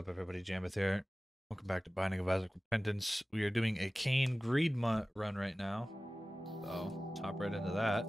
Up, everybody? Jammbith here. Welcome back to Binding of Isaac Repentance. We are doing a Cain Greed run right now. So, hop right into that.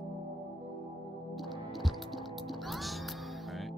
Alright.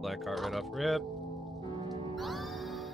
Black heart right off rip.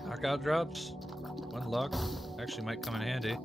Knockout drops. One luck. Actually might come in handy.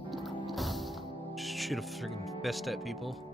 Shoot a freaking fist at people.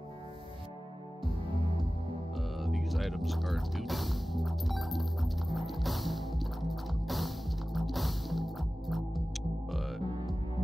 Uh, these items are doo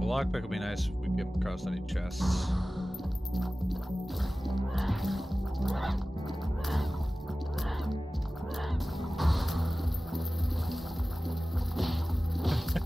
lockpick would be nice if we get across any chests.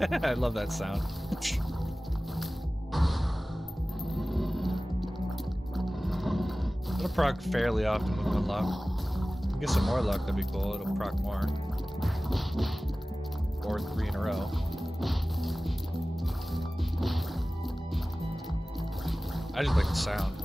I love that sound. It'll proc fairly often with one luck. Get some more luck, that'd be cool. It'll proc more. Or three in a row. I just like the sound.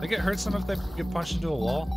They get hurt some if they get punched into a wall.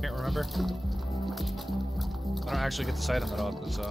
Can't remember. I don't actually get this item that often, so.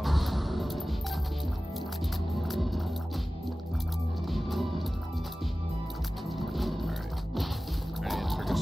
Alright. I to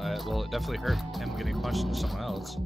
out. Well, it definitely hurt him getting punched into someone else.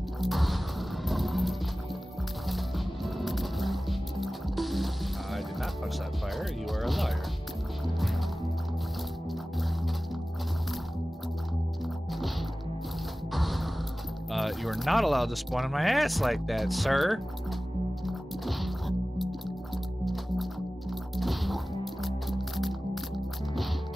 Not allowed to spawn in my ass like that, sir.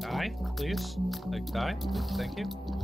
Die, please. Like, die. Thank you.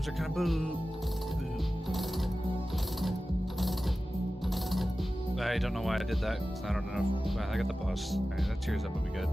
Are kind of boo. I don't know why I did that. I don't know. If, well, I got the boss. Alright, that cheers up will be good.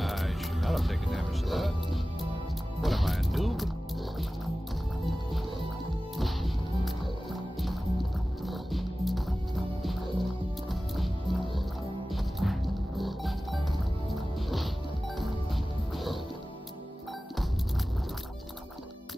I should not have taken damage to that.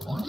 Ah.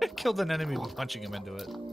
killed an enemy by punching him into it.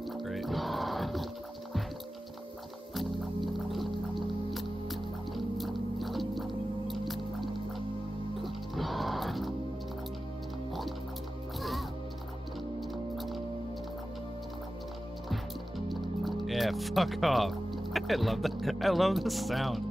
Love that. I love the sound.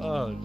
Oh,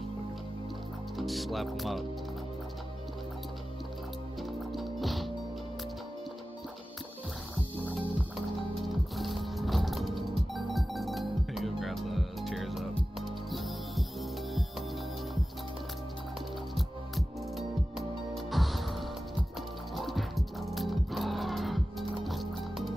slap him up. Go grab the up.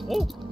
Oh!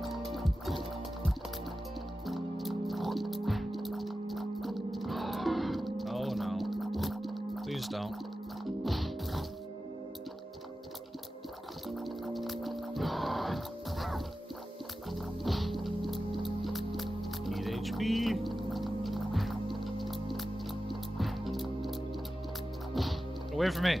Away from me.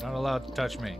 Not allowed to touch me.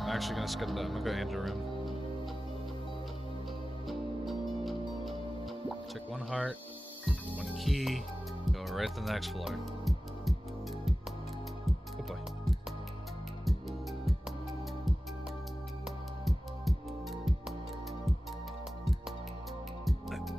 I'm actually gonna skip that. I'm gonna go into a room. Take one heart, one key, go right to the next floor.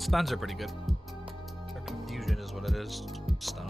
Stuns are pretty good. Their confusion is what it is. Stun.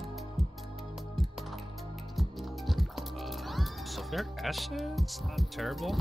Uh, sulfuric acid's not terrible.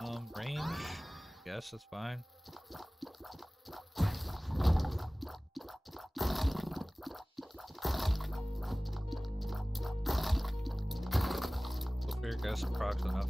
Um, range. Yes, that's fine. Sulfuric acid procs enough,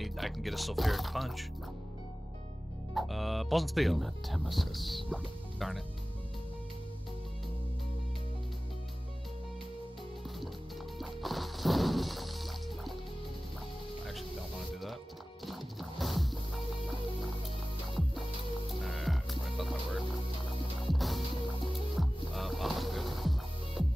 I I can get a sulfuric punch. Uh, Pulse and Steel.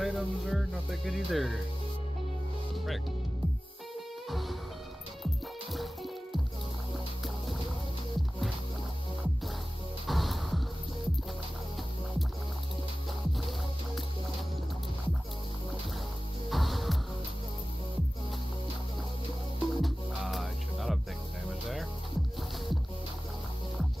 Items are not that good either. Frick.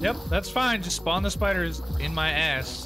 Yep, that's fine. Just spawn the spiders in my ass.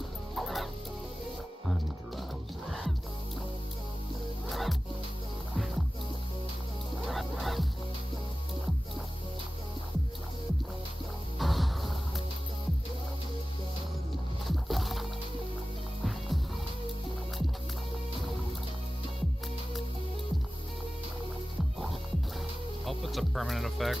Permanent effect.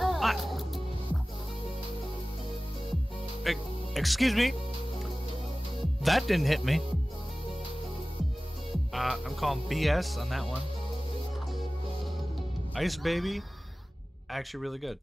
I... E- Excuse me. That didn't hit me. Uh, I'm calling BS on that one. Ice Baby, actually really good.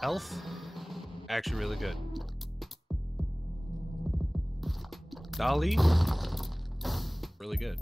Health, actually really good. Dolly, really good.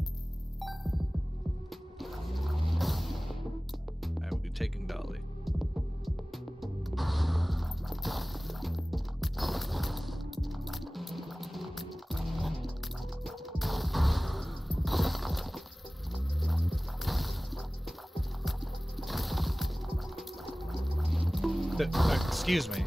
Uh, excuse me.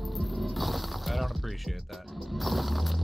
I don't appreciate that.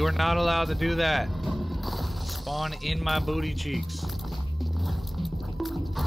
You are not allowed to do that. Spawn in my booty cheeks.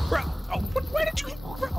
Bro, oh, what, where did you, bro?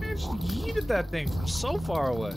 Man, just yeeted that thing from so far away.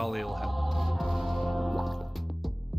Help.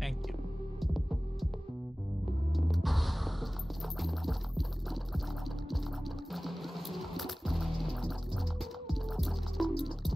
Thank you.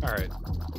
Alright.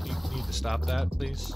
You need to stop that, please.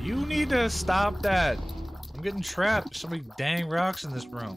You need to stop that. I'm getting trapped. There's so many dang rocks in this room.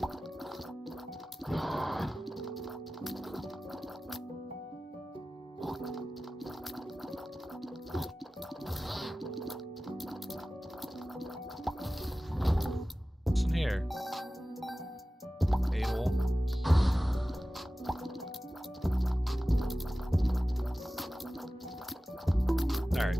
Alright.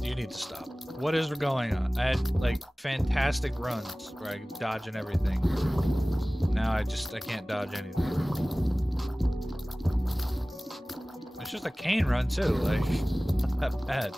You need to stop. What is going on? I had like fantastic runs where I dodge and everything. Now I just I can't dodge anything. It's just a Cain run too, like not that bad.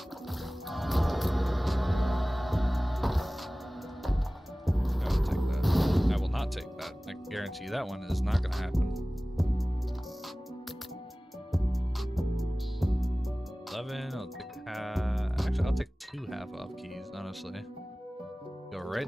I will take that. I will not take that. I guarantee that one is not gonna happen.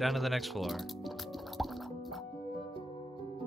Go down to the next floor.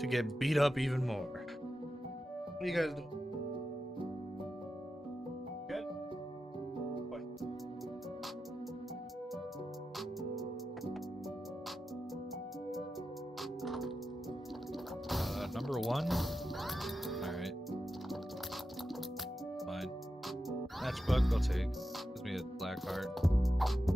To get beat up even more. What are you guys doing? Good? Uh, number one? Alright. Fine. Matchbook, I'll take. Gives me a black heart.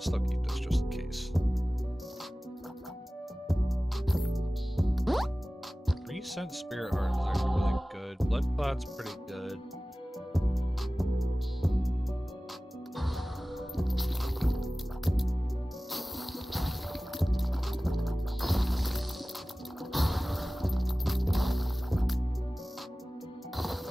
I'll still keep this just in case. Three cent spirit heart is actually really good. Blood clot's pretty good.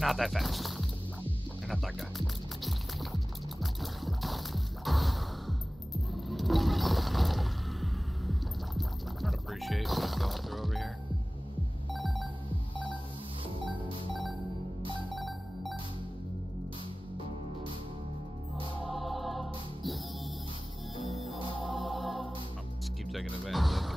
Not that fast.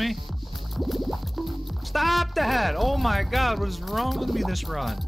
Me? Stop that! Oh my god, what is wrong with me this run?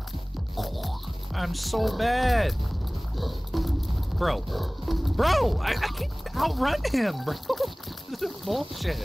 I'm so bad. Bro. Bro! I, I can't outrun him, bro. this is bullshit.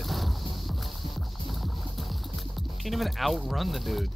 Can't even outrun the dude.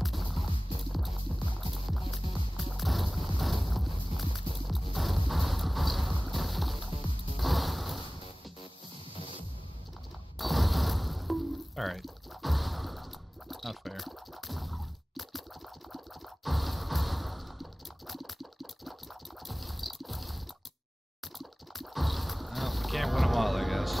Can't win them all, I guess.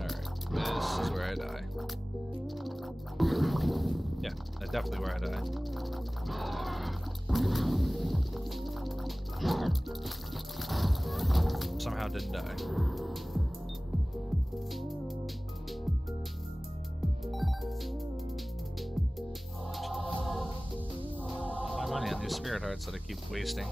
Alright, this is where I die. Yeah, that's definitely where I die. Somehow didn't die. My money on these spirit hearts that I keep wasting.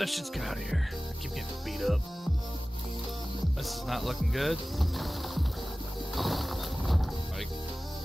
Let's just get out of here. I keep getting beat up. This is not looking good. Like,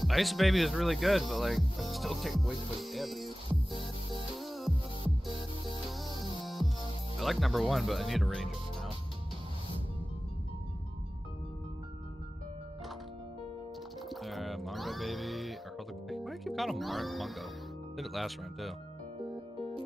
Ice Baby is really good, but like, I still take way too much damage. Like number one, but I need a range up now. Uh, Mongo Baby, or Harlequin. Why do I keep calling him Mongo? Did it last round too.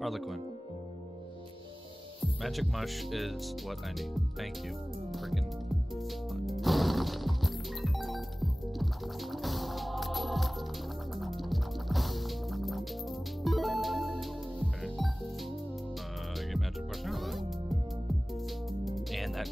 Harlequin. Magic Mush is what I need. Thank you. Freaking.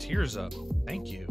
Tears up. Thank you.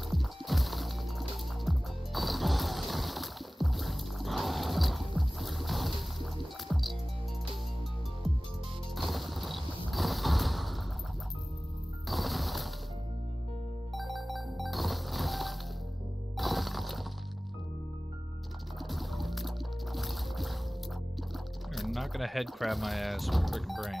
Head crab my ass with freaking brain.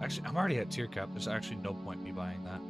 Actually, I'm already at tear cap. There's actually no point me buying that.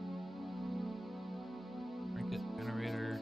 Trinket generator.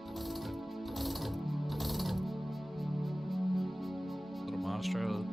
Little monstro.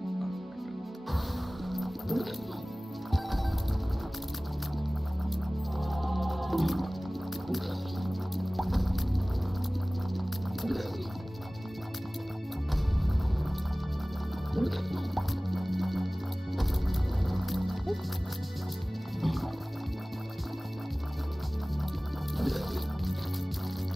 Oh,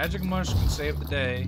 Magic Mush can save the day.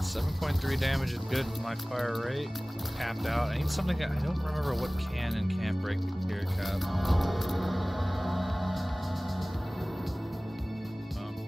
7.3 damage is good with my fire rate. Tapped out. I need something. I don't remember what can and can't break the tear cap. Um,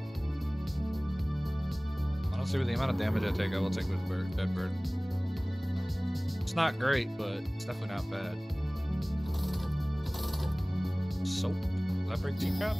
honestly, with the amount of damage I take, I will take with bird, dead bird. It's not great, but it's definitely not bad. Soap. Did that break tear cap?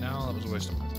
No, that was a waste of money.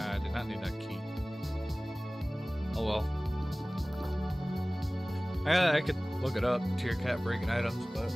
I did not need that key. Oh well. I, I could look it up, tear cap breaking items, but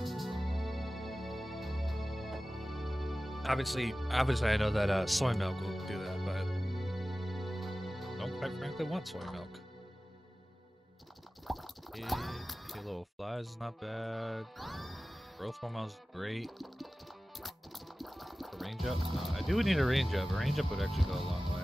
obviously, obviously, I know that uh, soy milk will do that, but don't quite frankly want soy milk. Okay, little flies is not bad. Growth hormones great. A range up? No, I do need a range up. A range up would actually go a long way.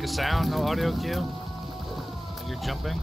Make a sound, no audio cue? You're jumping?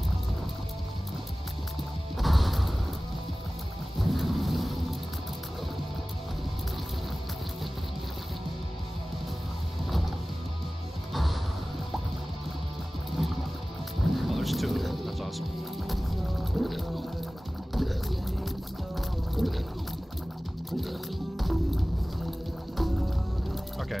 Okay,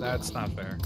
that's not fair.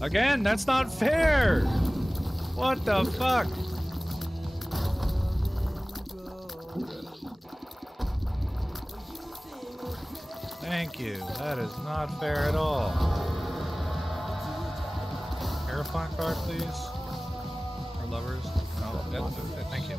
Again, that's not fair! What the fuck? Thank you. That is not fair at all. Terrifying card, please. Or lovers. No, that's. Thank you.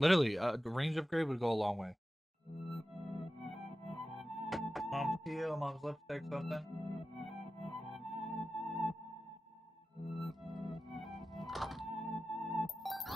Literally, uh, the range upgrade would go a long way. Mom's heel, mom's lipstick, something.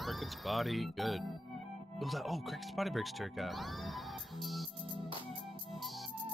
Cricket's body, good. What was that? Oh, Cricket's body breaks tear cap.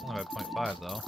Only about 0.5 though.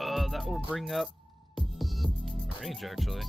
Uh, that will bring up range actually.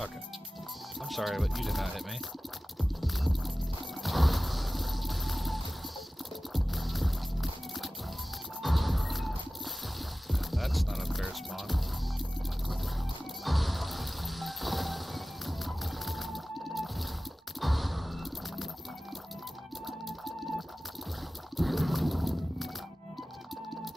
Okay. I'm sorry, but you did not hit me.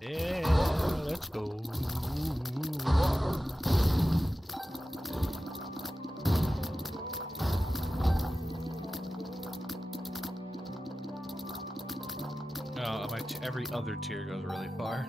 Yeah, let's go. No, my every other tear goes really far.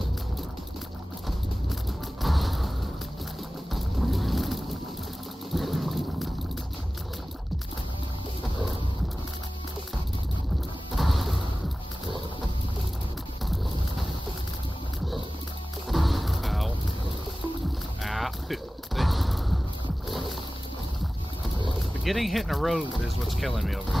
Getting hit in a row is what's killing me over here.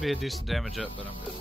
Be a decent damage up, but I'm good.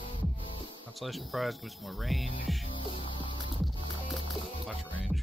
Consolation prize gives more range. Watch range.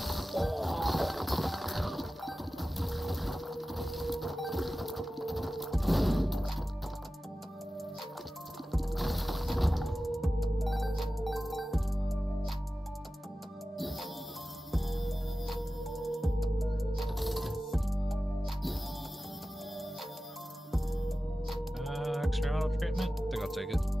Take it.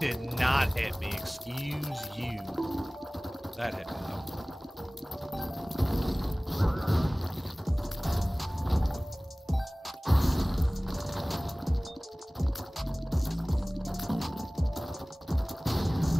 Did not hit me. Excuse you. That hit me.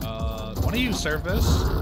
Uh, one of you surface.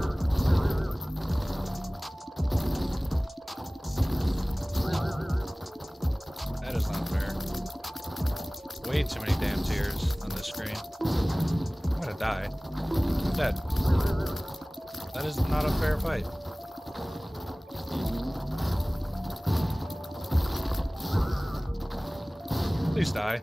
Please die.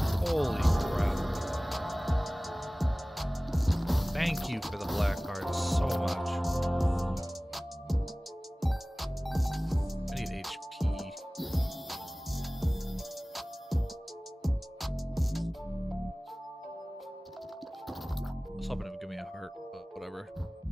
Holy crap. Thank you for the black hearts so much. I need HP. I was hoping it would give me a heart, but whatever.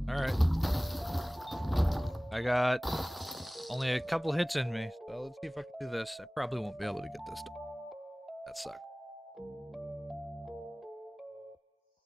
Alright. I got only a couple hits in me, let's see if I can do this. I probably won't be able to get this done. That sucks.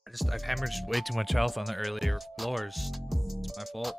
I just I've hemorrhaged way too much health on the earlier floors. It's my fault.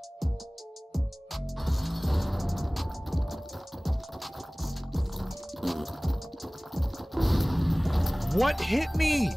What hit me?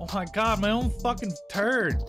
Oh my god, my own fucking turd.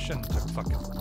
Shouldn't have fucking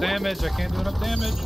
damage. I can't do enough damage.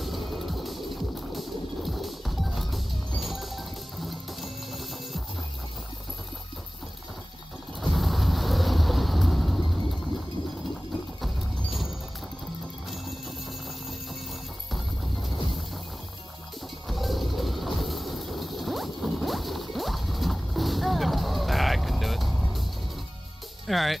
All right.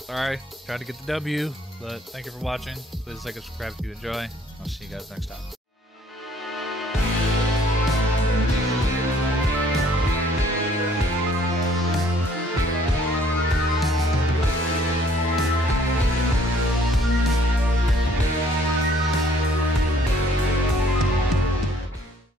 Sorry. Tried to get the W, but thank you for watching. Please like and subscribe if you enjoy. I'll see you guys next time.